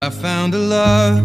I found a love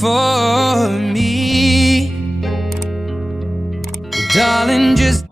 for me. Well, darling, just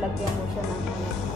Lalagyan mo siya ng ano.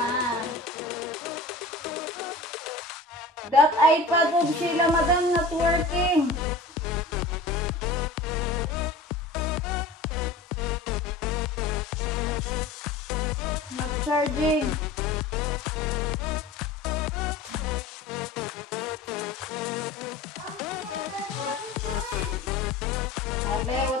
there.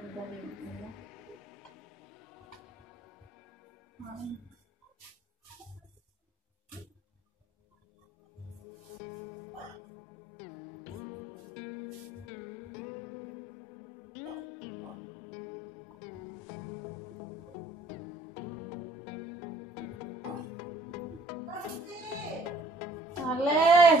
Ale!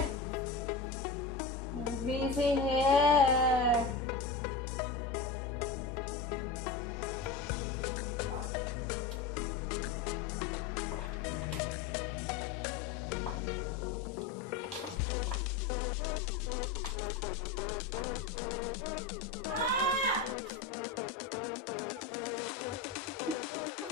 Busy here.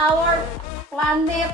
Our planet.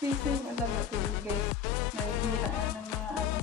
Fishing ano natin guys. Nahihira ng mga ano.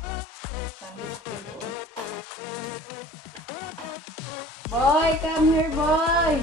Talis ko doon. Boy, come here, boy.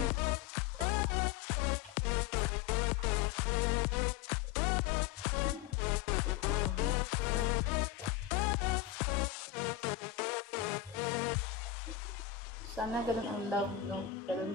Sana Sana ganun ang love, no?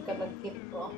Ganun kalagkit ko.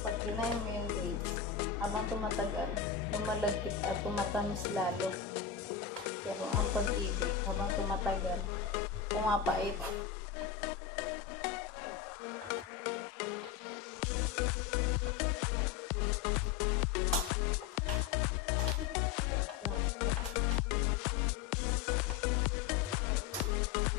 Pag kinaya mo yung grapes, habang tumatagal, lumalagkit at tumatamis lalo. Pero ang pag-ibig, habang tumatagal, pumapait.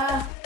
와.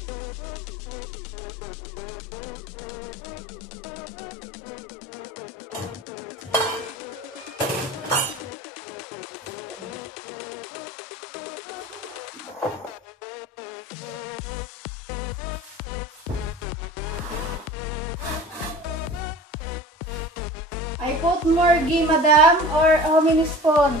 More ghee, madam, or how many spoon?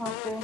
Okay.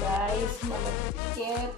Guys, malagkit.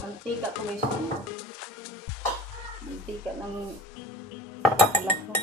Mantika ko. Mantika ng lako.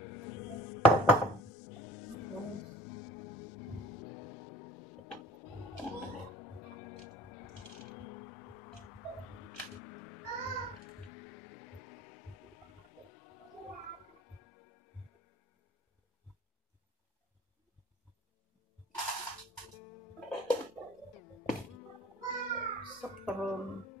嗯。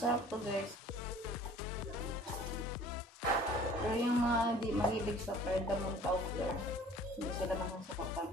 Masarap to guys. Pero yung mga di mahilig sa cardamom powder, hindi sila masasarapan.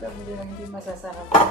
Sabi nila hindi masasarapan.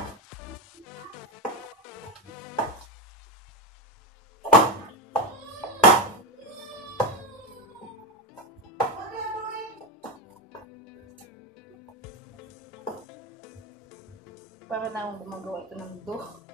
Para na akong gumagawa ito ng do.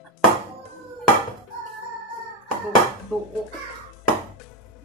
Duok.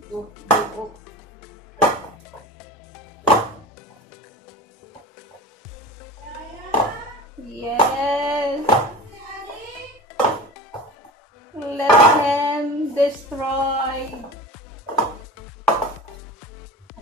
Do, duok. Yes. Let him destroy.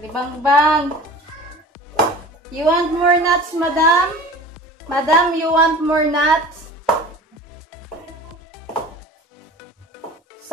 Libang bang. You want more nuts, madam? Madam, you want more nuts?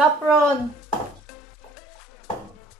Saffron.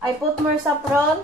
I put more saffron.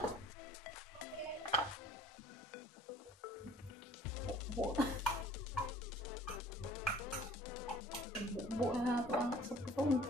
Buo na saffron.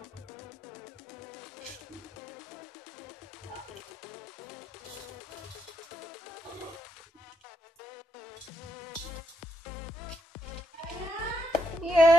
Yes!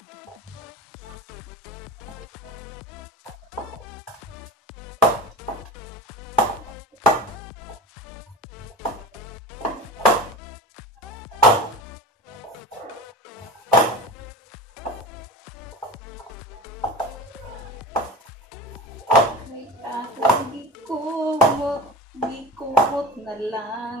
Gamot na lang.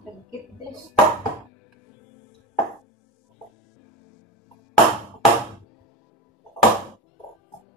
Nagkit this.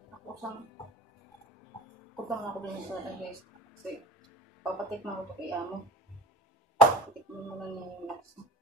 Ako sang Putang ako din sa guys. Kasi papatikman ko to kay amo. Patikman mo na niya yung lasa.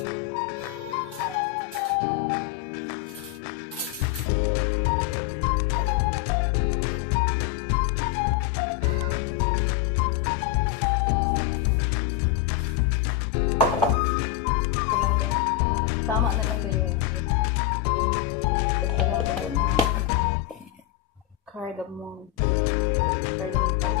Cardamom. Cardamom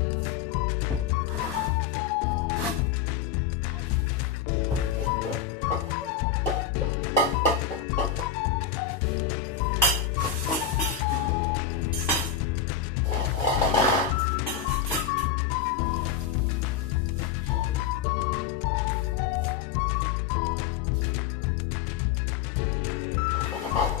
好。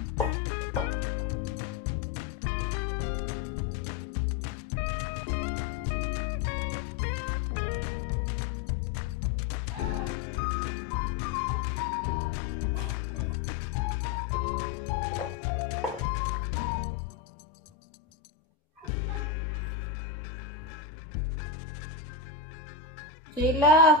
Sheila!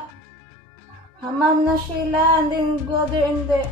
Hamam na Sheila, and then go there in the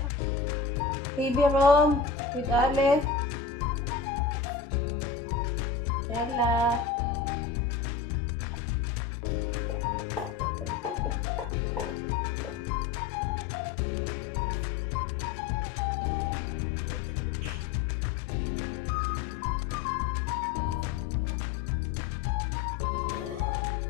TV room with Ale. Sheila!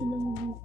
inang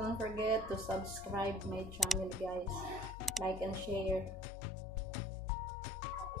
Don't forget to subscribe my channel guys. Like and share.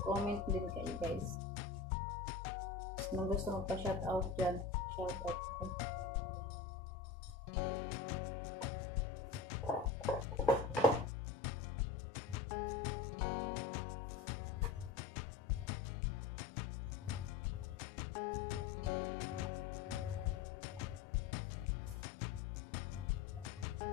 Comment din kayo guys. Kung gusto mo pa shout out dyan, shout out.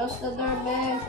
Close the door, babe.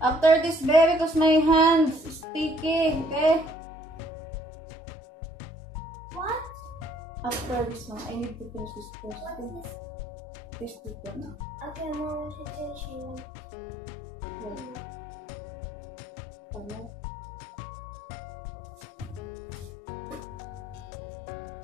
After this, babe, because my hands are sticky, okay? What? After this one, I need to finish this first. What is this? This paper na. Okay, she said she wants. Wait.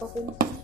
Open.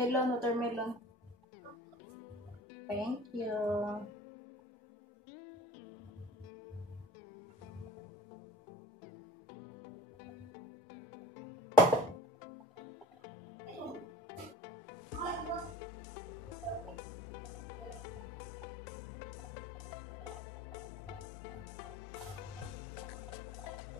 Melon, watermelon. Thank you.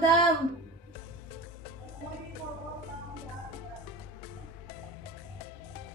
madam?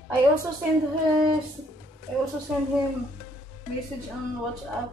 I also send his I also send him message on WhatsApp.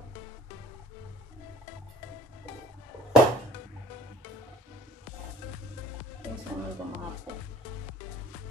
Yung sa mga lumapot.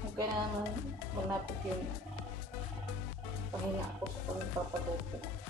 Huwag ka na naman malapit yun. Pahinga ako sa pagpapaluto.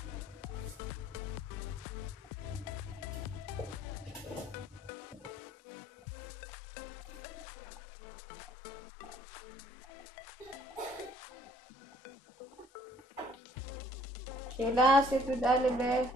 Sheila, sit with Oliver.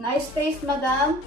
Nice taste, madam.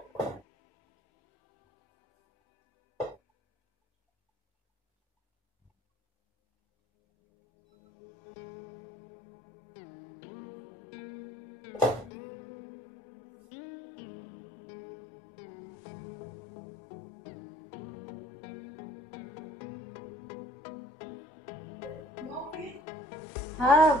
Have.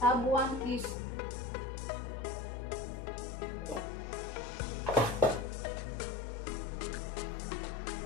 Have one piece.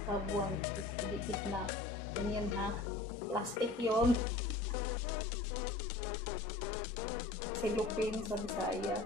Have one piece. Dikit na. Ganyan ha. Plastic yon. Silupin sa Bisaya.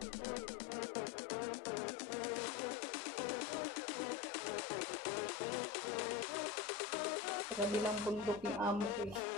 Sa kabilang bundok yung amo ko eh.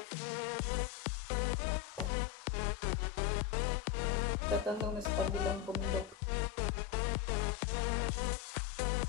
Tatanong na sa kabilang bundok.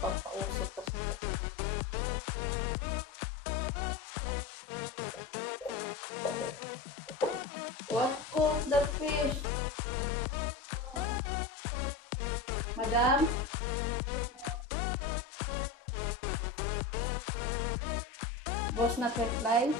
Papausap kasi. What cooked the fish? Madam? Boss na fly?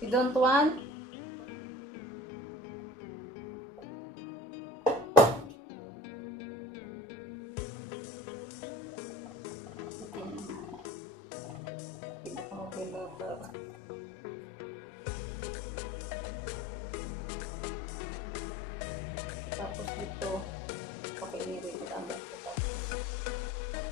You don't want?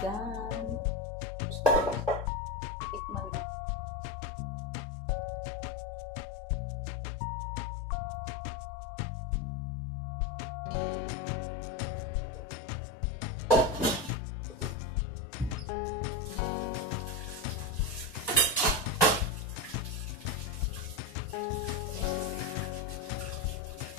Dan tikman mo. Soup na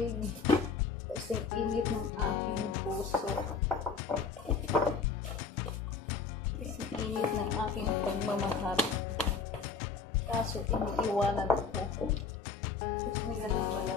tubig. Kasi init ng aking puso. Kasi init ng aking pagmamahal. Kaso iniiwanan ako. Gusto nila naman